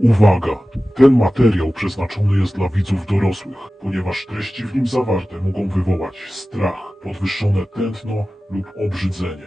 Uwaga! Ten materiał przeznaczony jest dla widzów dorosłych, ponieważ treści w nim zawarte mogą wywołać strach, podwyższone tętno lub obrzydzenie.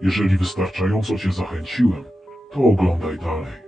Jeżeli wystarczająco Cię zachęciłem, to oglądaj dalej.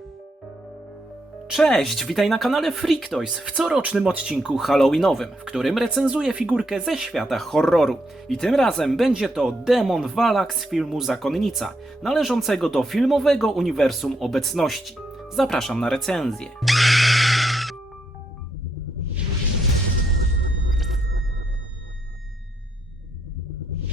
Cześć, witaj na kanale Freak Toys w corocznym odcinku Halloweenowym, w którym recenzuję figurkę ze świata horroru. I tym razem będzie to demon Valak z filmu Zakonnica, należącego do filmowego uniwersum obecności. Zapraszam na recenzję.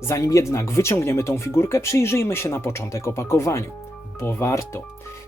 Zanim jednak wyciągniemy tą figurkę, przyjrzyjmy się na początek opakowaniu, bo warto.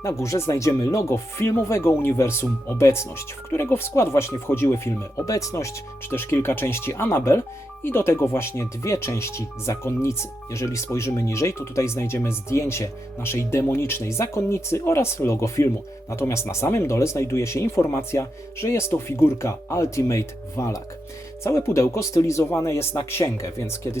Na górze znajdziemy logo filmowego uniwersum Obecność, w którego w skład właśnie wchodziły filmy Obecność, czy też kilka części Annabelle i do tego właśnie dwie części Zakonnicy. Jeżeli spojrzymy niżej, to tutaj znajdziemy zdjęcie naszej demonicznej zakonnicy oraz logo filmu. Natomiast na samym dole znajduje się informacja, że jest to figurka Ultimate Valak. Całe pudełko stylizowane jest na księgę, więc kiedy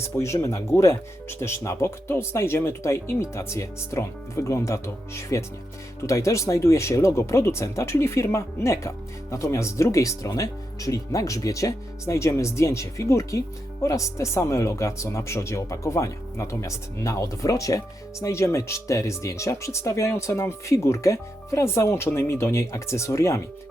spojrzymy na górę czy też na bok, to znajdziemy tutaj imitację stron. Wygląda to świetnie. Tutaj też znajduje się logo producenta, czyli firma NECA. Natomiast z drugiej strony, czyli na grzbiecie, znajdziemy zdjęcie figurki oraz te same loga co na przodzie opakowania. Natomiast na odwrocie znajdziemy cztery zdjęcia przedstawiające nam figurkę wraz z załączonymi do niej akcesoriami,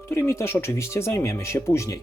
którymi też oczywiście zajmiemy się później.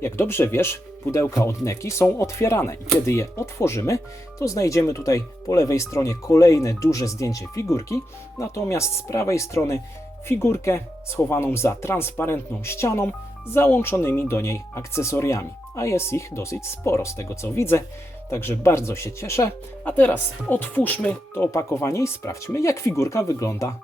Jak dobrze wiesz, pudełka od Neki są otwierane kiedy je otworzymy, to znajdziemy tutaj po lewej stronie kolejne duże zdjęcie figurki, natomiast z prawej strony figurkę schowaną za transparentną ścianą, załączonymi do niej akcesoriami, a jest ich dosyć sporo z tego co widzę. Także bardzo się cieszę. A teraz otwórzmy to opakowanie i sprawdźmy, jak figurka wygląda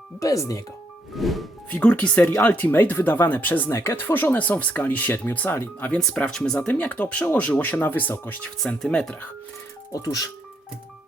bez niego. Figurki serii Ultimate wydawane przez NECA tworzone są w skali 7 cali, a więc sprawdźmy zatem jak to przełożyło się na wysokość w centymetrach. Otóż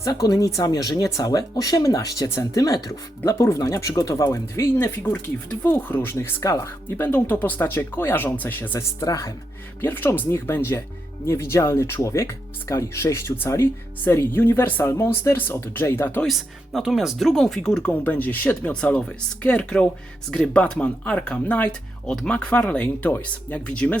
zakonnica mierzy niecałe 18 cm. Dla porównania przygotowałem dwie inne figurki w dwóch różnych skalach i będą to postacie kojarzące się ze strachem. Pierwszą z nich będzie Niewidzialny Człowiek w skali 6 cali serii Universal Monsters od Jada Toys, natomiast drugą figurką będzie 7-calowy Scarecrow z gry Batman Arkham Knight od McFarlane Toys. Jak widzimy,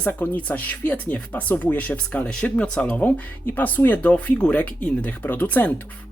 zakonnica świetnie wpasowuje się w skalę 7-calową i pasuje do figurek innych producentów.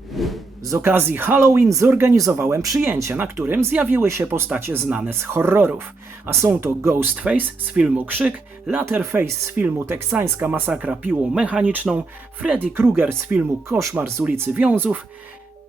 Z okazji Halloween zorganizowałem przyjęcie, na którym zjawiły się postacie znane z horrorów. A są to Ghostface z filmu Krzyk, Letterface z filmu Teksańska masakra piłą mechaniczną, Freddy Krueger z filmu Koszmar z ulicy Wiązów,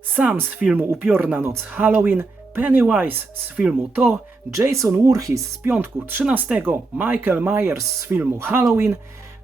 Sam z filmu Upiorna noc Halloween, Pennywise z filmu To, Jason Voorhees z piątku 13, Michael Myers z filmu Halloween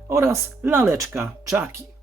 oraz laleczka Chucky.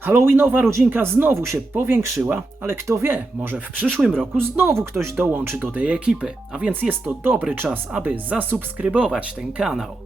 Halloweenowa rodzinka znowu się powiększyła, ale kto wie, może w przyszłym roku znowu ktoś dołączy do tej ekipy, a więc jest to dobry czas, aby zasubskrybować ten kanał.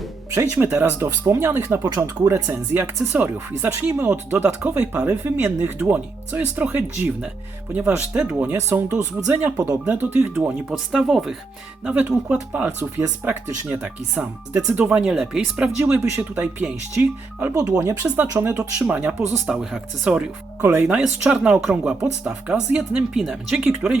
Przejdźmy teraz do wspomnianych na początku recenzji akcesoriów i zacznijmy od dodatkowej pary wymiennych dłoni, co jest trochę dziwne, ponieważ te dłonie są do złudzenia podobne do tych dłoni podstawowych. Nawet układ palców jest praktycznie taki sam. Zdecydowanie lepiej sprawdziłyby się tutaj pięści albo dłonie przeznaczone do trzymania pozostałych akcesoriów. Kolejna jest czarna okrągła podstawka z jednym pinem, dzięki której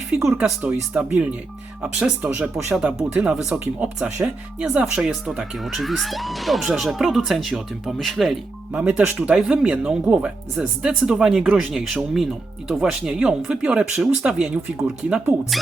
figurka stoi stabilniej, a przez to, że posiada buty na wysokim obcasie, nie zawsze jest to takie oczywiste. Dobrze, że producenci o tym pomyśleli. Mamy też tutaj wymienną głowę ze zdecydowanie groźniejszą miną i to właśnie ją wybiorę przy ustawieniu figurki na półce.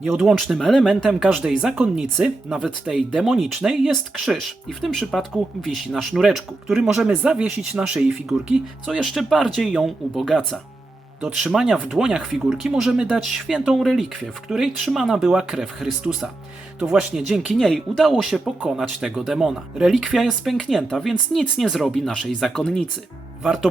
Nieodłącznym elementem każdej zakonnicy, nawet tej demonicznej, jest krzyż i w tym przypadku wisi na sznureczku, który możemy zawiesić na szyi figurki, co jeszcze bardziej ją ubogaca. Do trzymania w dłoniach figurki możemy dać świętą relikwię, w której trzymana była krew Chrystusa. To właśnie dzięki niej udało się pokonać tego demona. Relikwia jest pęknięta, więc nic nie zrobi naszej zakonnicy. Warto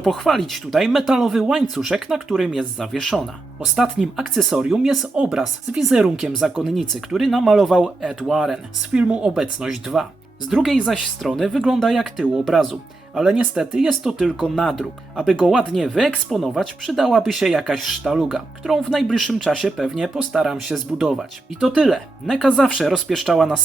pochwalić tutaj metalowy łańcuszek, na którym jest zawieszona. Ostatnim akcesorium jest obraz z wizerunkiem zakonnicy, który namalował Ed Warren z filmu Obecność 2. Z drugiej zaś strony wygląda jak tył obrazu, ale niestety jest to tylko nadruk. Aby go ładnie wyeksponować, przydałaby się jakaś sztaluga, którą w najbliższym czasie pewnie postaram się zbudować. I to tyle. Neka zawsze rozpieszczała nas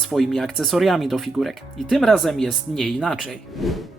swoimi akcesoriami do figurek i tym razem jest nie inaczej.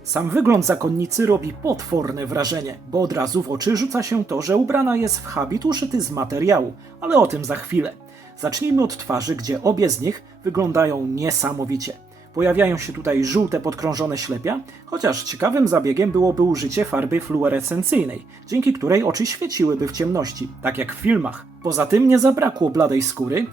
Sam wygląd zakonnicy robi potworne wrażenie, bo od razu w oczy rzuca się to, że ubrana jest w habit uszyty z materiału, ale o tym za chwilę. Zacznijmy od twarzy, gdzie obie z nich wyglądają niesamowicie. Pojawiają się tutaj żółte podkrążone ślepia, chociaż ciekawym zabiegiem byłoby użycie farby fluorescencyjnej, dzięki której oczy świeciłyby w ciemności, tak jak w filmach. Poza tym nie zabrakło bladej skóry,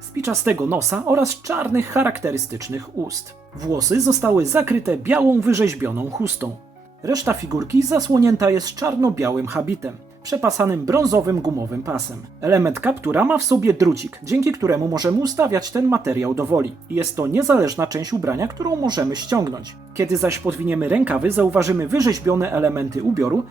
spiczastego nosa oraz czarnych charakterystycznych ust. Włosy zostały zakryte białą wyrzeźbioną chustą. Reszta figurki zasłonięta jest czarno-białym habitem, przepasanym brązowym gumowym pasem. Element kaptura ma w sobie drucik, dzięki któremu możemy ustawiać ten materiał do woli. Jest to niezależna część ubrania, którą możemy ściągnąć. Kiedy zaś podwiniemy rękawy, zauważymy wyrzeźbione elementy ubioru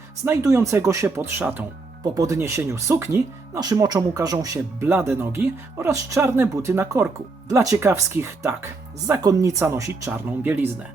znajdującego się pod szatą. Po podniesieniu sukni naszym oczom ukażą się blade nogi oraz czarne buty na korku. Dla ciekawskich tak, zakonnica nosi czarną bieliznę.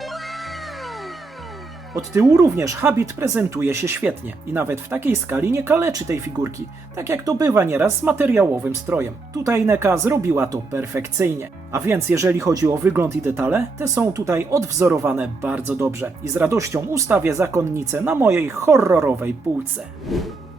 Od tyłu również habit prezentuje się świetnie i nawet w takiej skali nie kaleczy tej figurki, tak jak to bywa nieraz z materiałowym strojem. Tutaj Neka zrobiła to perfekcyjnie. A więc jeżeli chodzi o wygląd i detale, te są tutaj odwzorowane bardzo dobrze i z radością ustawię zakonnicę na mojej horrorowej półce.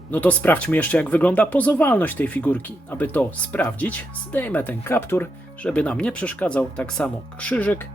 No to sprawdźmy jeszcze jak wygląda pozowalność tej figurki. Aby to sprawdzić, zdejmę ten kaptur, żeby nam nie przeszkadzał, tak samo krzyżyk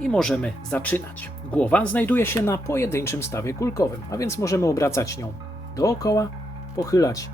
i możemy zaczynać. Głowa znajduje się na pojedynczym stawie kulkowym, a więc możemy obracać nią dookoła, pochylać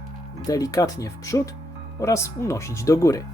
delikatnie w przód oraz unosić do góry.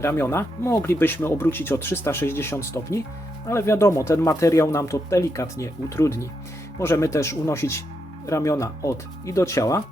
Ramiona moglibyśmy obrócić o 360 stopni, ale wiadomo, ten materiał nam to delikatnie utrudni. Możemy też unosić ramiona od i do ciała.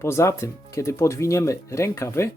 Poza tym, kiedy podwiniemy rękawy,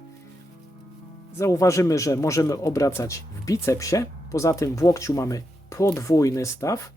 zauważymy, że możemy obracać w bicepsie. Poza tym w łokciu mamy podwójny staw.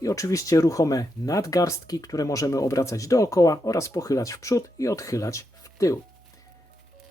I oczywiście ruchome nadgarstki, które możemy obracać dookoła oraz pochylać w przód i odchylać w tył.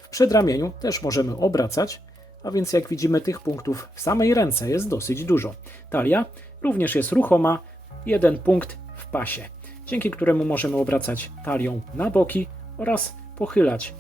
W przedramieniu też możemy obracać, a więc jak widzimy tych punktów w samej ręce jest dosyć dużo. Talia również jest ruchoma, jeden punkt w pasie, dzięki któremu możemy obracać talią na boki oraz pochylać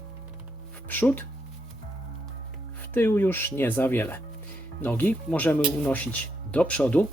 w przód tył już nie za wiele. Nogi możemy unosić do przodu.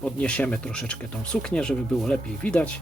Podniesiemy troszeczkę tą suknię, żeby było lepiej widać.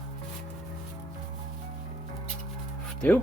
W tył.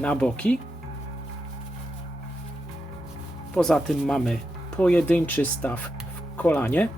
Na boki. Poza tym mamy pojedynczy staw w kolanie,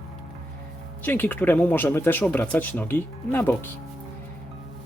dzięki któremu możemy też obracać nogi na boki.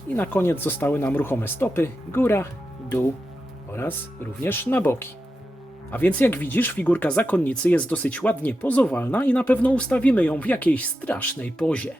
I na koniec zostały nam ruchome stopy, góra, dół oraz również na boki. A więc jak widzisz, figurka zakonnicy jest dosyć ładnie pozowalna i na pewno ustawimy ją w jakiejś strasznej pozie.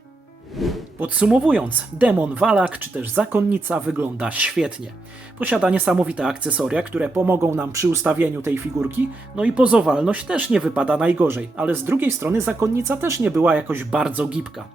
Podsumowując, demon Walak czy też zakonnica wygląda świetnie. Posiada niesamowite akcesoria, które pomogą nam przy ustawieniu tej figurki, no i pozowalność też nie wypada najgorzej, ale z drugiej strony zakonnica też nie była jakoś bardzo gibka.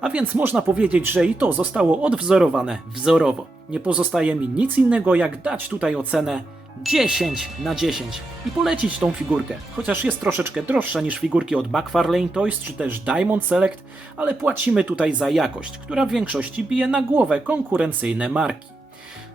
A więc można powiedzieć, że i to zostało odwzorowane wzorowo. Nie pozostaje mi nic innego jak dać tutaj ocenę 10 na 10 i polecić tą figurkę, chociaż jest troszeczkę droższa niż figurki od McFarlane Toys czy też Diamond Select, ale płacimy tutaj za jakość, która w większości bije na głowę konkurencyjne marki.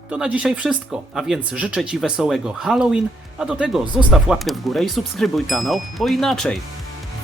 To na dzisiaj wszystko, a więc życzę Ci wesołego Halloween, a do tego zostaw łapkę w górę i subskrybuj kanał, bo inaczej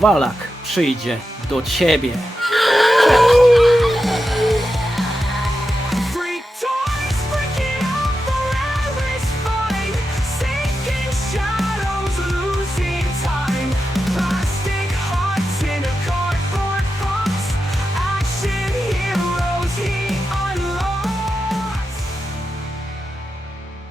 Walak przyjdzie do Ciebie.